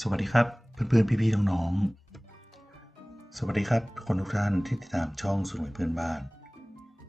สวัสดีครับเพื่อนๆพี่ๆน้องๆสวัสดีครับทุกคนทุกท่านที่ติดตามช่องสุนหวยเพื่อนบ้าน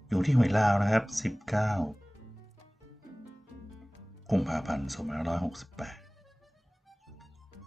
อยู่ที่หวยลาวนะครับ 19กุมภาพันธ์2568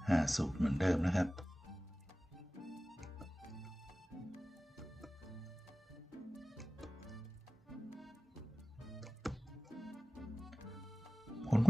50 เหมือนเดิมนะครับ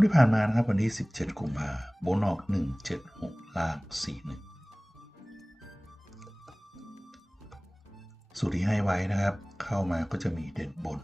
คู่ที่ผ่านมานะครับวันที่ 17 กุมภาบนออก 176 ล่าง 41 สูตรที่ให้ไว้นะครับ เข้ามาก็จะมีเด่นบน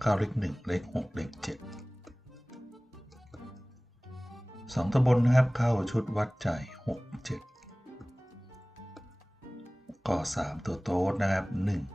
เข้าเลข 1 เลข 6 เลข 7 2ตัวบนนะครับเข้าชุดวัดใจ 6 7 ก็ 3 ตัวโต๊ดนะครับ 1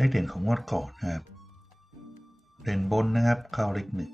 เลขเด่นของงวดก่อนนะครับ เด่นบนนะครับเข้าเลขหนึ่ง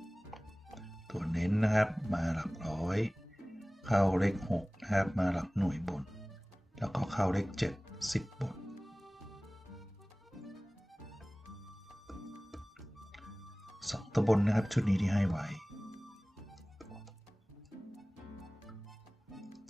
ตัวเน้นนะครับมาหลักร้อย เข้าเลขหกนะครับมาหลักหน่วยบน แล้วก็เข้าเลขเจ็ดสิบบนสองตัวบนนะครับชุดนี้ที่ให้ไว้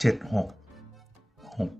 เจ็ดหกหก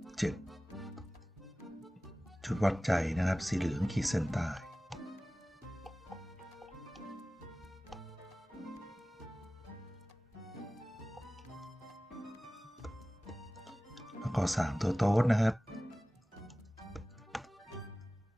ชุดวัดใจนะครับ สีเหลืองขีดเส้นใต้แล้วก็3ตัวโต๊ดนะครับ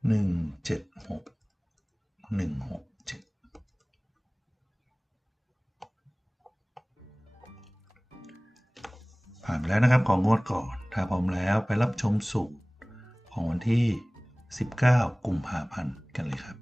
1 7 6 1 6 7ผ่านแล้วนะครับของงวดก่อน ถ้าพร้อมแล้วไปรับชมสูตร ของวันที่ 19 กุมภาพันธ์กันเลยครับ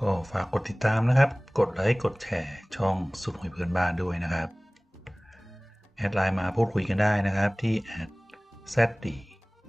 ก็ฝากกดติดตามนะครับ กดไลค์ กดแชร์ ช่องสุดหวยเพื่อนบ้านด้วยนะครับ แอดไลน์มาพูดคุยกันได้นะครับที่แอด zd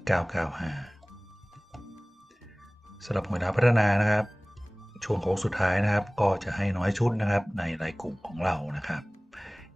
995สำหรับหวยดาวพัฒนานะครับ ช่วงโค้งสุดท้ายนะครับ ก็จะให้น้อยชุดนะครับ ในรายกลุ่มของเรานะครับ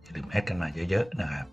อย่าลืมแอดกันมาเยอะๆนะครับ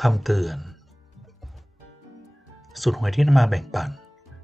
คำเตือน สุดหวยที่นำมาแบ่งปัน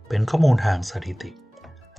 เป็นข้อมูลทางสถิติ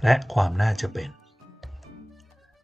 และความน่าจะเป็น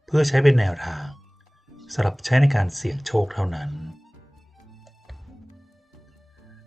เพื่อใช้เป็นแนวทางสำหรับใช้ในการเสี่ยงโชคเท่านั้น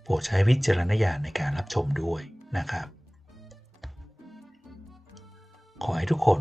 โปรดใช้วิจารณญาณในการรับชมด้วยนะครับ ขอให้ทุกคน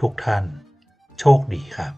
ทุกท่าน โชคดีครับ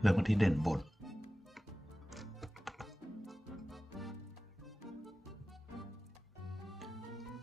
เริ่มกันที่เด่นบน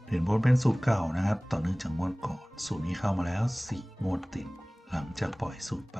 เด่นบนเป็นสูตรเก่านะครับ ต่อเนื่องจากงวดก่อน สูตรนี้เข้ามาแล้ว 4 งวดติด หลังจากปล่อยสูตรไป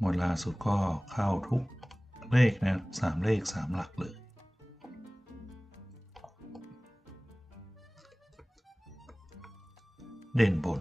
หมดล่าสุดก็เข้าทุกเลขนะสามเลขสามหลักเลยเด่นบน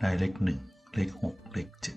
ได้เลขหนึ่งเลขหกเลขเจ็ด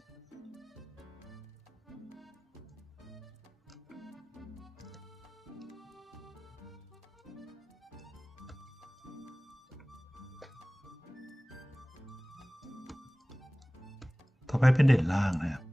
ต่อไปเป็นเด่นล่างนะครับ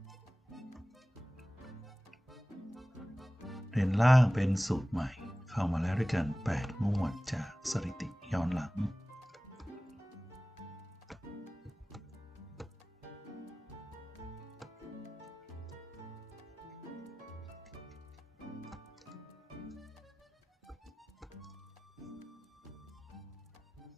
เด่นล่างเป็นสูตรใหม่เข้ามาแล้วด้วยกัน 8 งวดจากสถิติย้อนหลัง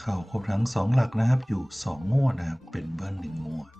เข่าครบทั้งสองหลักนะครับ อยู่สองงวดนะครับ เป็นเบิ้ลหนึ่งงวด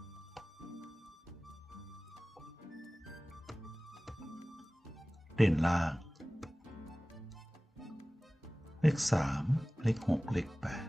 เด่นล่าง เลขสามเลขหกเลขแปด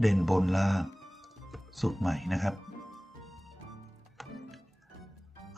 เด่นบนล่างสุดใหม่นะครับ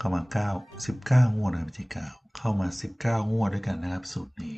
เข้ามา 9 19 งวดนะครับที่9เข้ามา 19 งวดด้วยกันนะครับสูตรนี้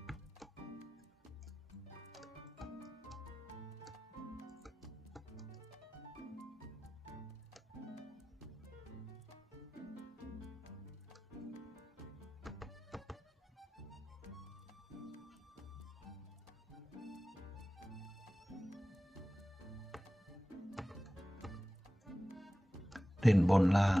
เด่นบนล่าง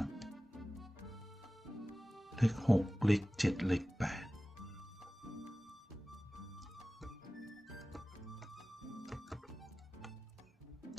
เลขหกเลขเจ็ดเลขแปด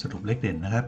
สรุปเลขเด่นนะครับ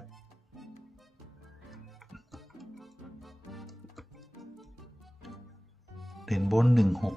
เด่นบน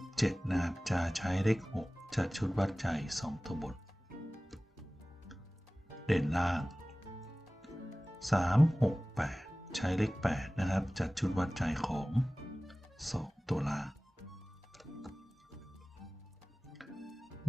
167 นะครับ จะใช้เลข 6 จัดชุดวัดใจ 2 ตัวบน เด่นล่าง 3 6 8 ใช้เลข 8 นะครับ จัดชุดวัดใจของ 2 ตัวล่าง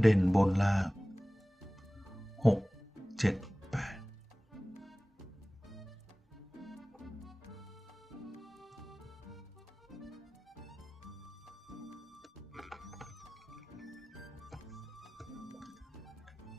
เด่นบนล่าง 6 7 8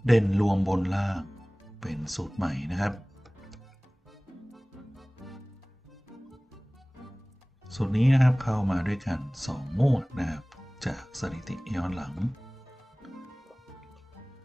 เด่นรวมบนล่างเป็นสูตรใหม่นะครับ สูตรนี้นะครับเข้ามาด้วยกัน 2 งวดนะครับ จากสถิติย้อนหลัง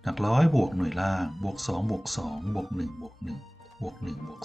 หลักร้อยบวกหน่วยล่างบวก2บวก2บวก1บวก1บวก1บวก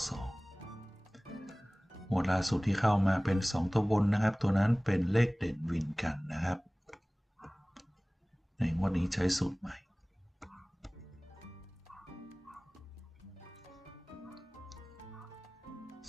2หมวดล่าสุดที่เข้ามาเป็น 2 ตัวบนนะครับ ตัวนั้นเป็นเลขเด่นวินกันนะครับ ในงวดนี้ใช้สูตรใหม่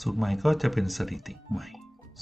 สูตรใหม่ก็จะเป็นสถิติใหม่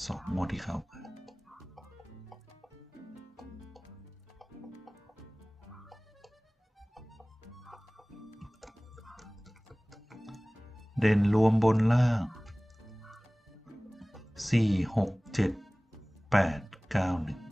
สองงวดที่เข้ามาเด่นรวมบนล่าง 4 6 7 8 9 1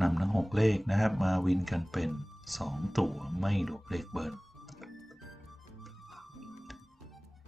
นำทั้ง 6 เลขนะครับมาวินกันเป็น 2 ตัวไม่รวมเลขเบิร์น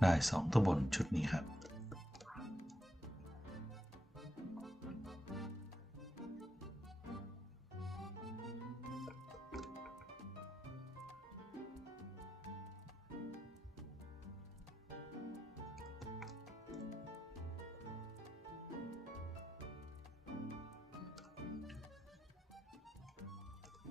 ได้ 2 ตัวบนชุดนี้ครับ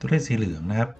ตัวเลขสีเหลืองนะครับ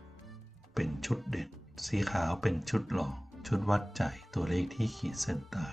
เป็นชุดเด่น สีขาวเป็นชุดหล่อชุดวัดใจตัวเลขที่ขีดเส้นใต้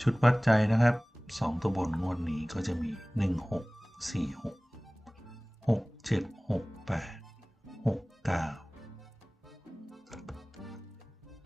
ชุดวัดใจนะครับ 2 ตัวบนงวดนี้ก็จะมี 1 6 4 6 6 7 6 8 6 9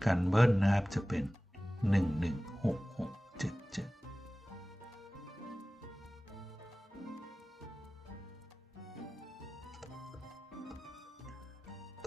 กันเบิ้ลนะครับจะเป็น 1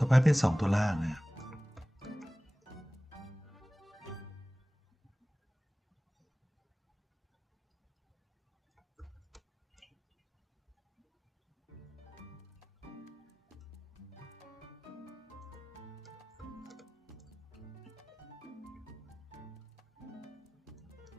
ต่อไปเป็น 2 ตัวล่างนะครับ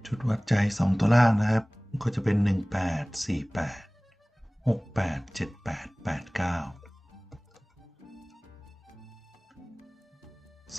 ชุดวัดใจ 2 ตัวล่างนะครับ ก็จะเป็น 18 48 68 78 89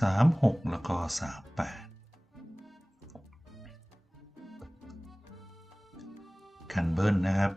36 แล้วก็ 38 คันเบิลนะครับ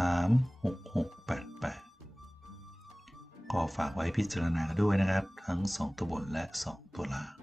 33 66 88 ก็ฝากไว้พิจารณาด้วยนะครับ ทั้ง 2 ตัวบนและ 2 ตัวล่าง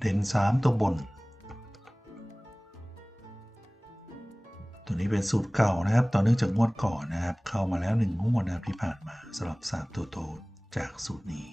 เด่น3ตัวบน ตัวนี้เป็นสูตรเก่านะครับ ต่อเนื่องจากงวดก่อนนะครับ เข้ามาแล้ว1งวดนะที่ผ่านมาสำหรับ3ตัวโตจากสูตรนี้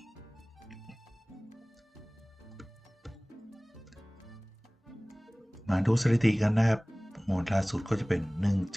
มาดูสถิติกันนะครับงวดล่าสุดก็จะเป็น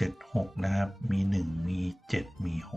176 นะครับ มี 1 มี 7 มี 6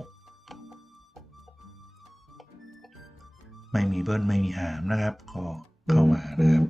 ไม่มีเบิ้ลไม่มีหามนะครับ ก็เข้ามานะครับ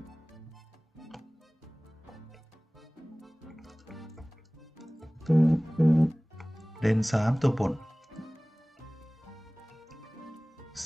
เด่นสามตัวบน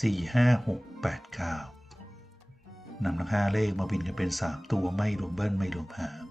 สี่ห้าหกแปดเก้านำทั้งห้าเลขมาบินกันเป็นสามตัวไม่รวมเบิ้ลไม่รวมหาม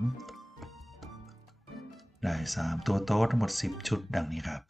ได้สามตัวโต๊ะทั้งหมดสิบชุดดังนี้ครับ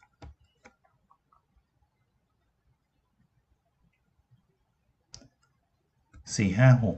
สี่ห้าหก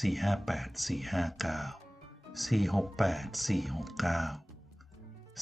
สี่ห้าแปดสี่ห้าเก้าสี่หกแปดสี่หกเก้า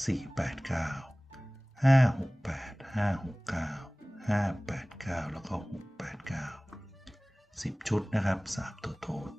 สี่แปดเก้าห้าหกแปดห้าหกเก้าห้าแปดเก้าแล้วก็หกแปดเก้าสิบชุดนะครับสามตัวโทษ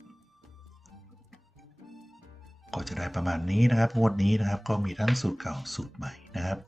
ก็จะได้ประมาณนี้นะครับงวดนี้นะครับก็มีทั้งสูตรเก่าสูตรใหม่นะครับ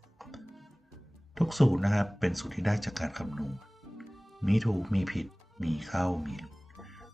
ทุกสูตรนะครับเป็นสูตรที่ได้จากการคำนวณ มีถูกมีผิดมีเข้ามีหลุด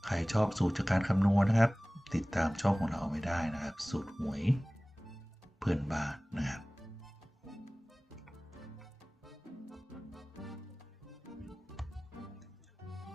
ใครชอบสูตรจากการคำนวณนะครับ ติดตามช่องของเราเอาไว้ได้นะครับ สูตรหวยเพื่อนบ้านนะครับ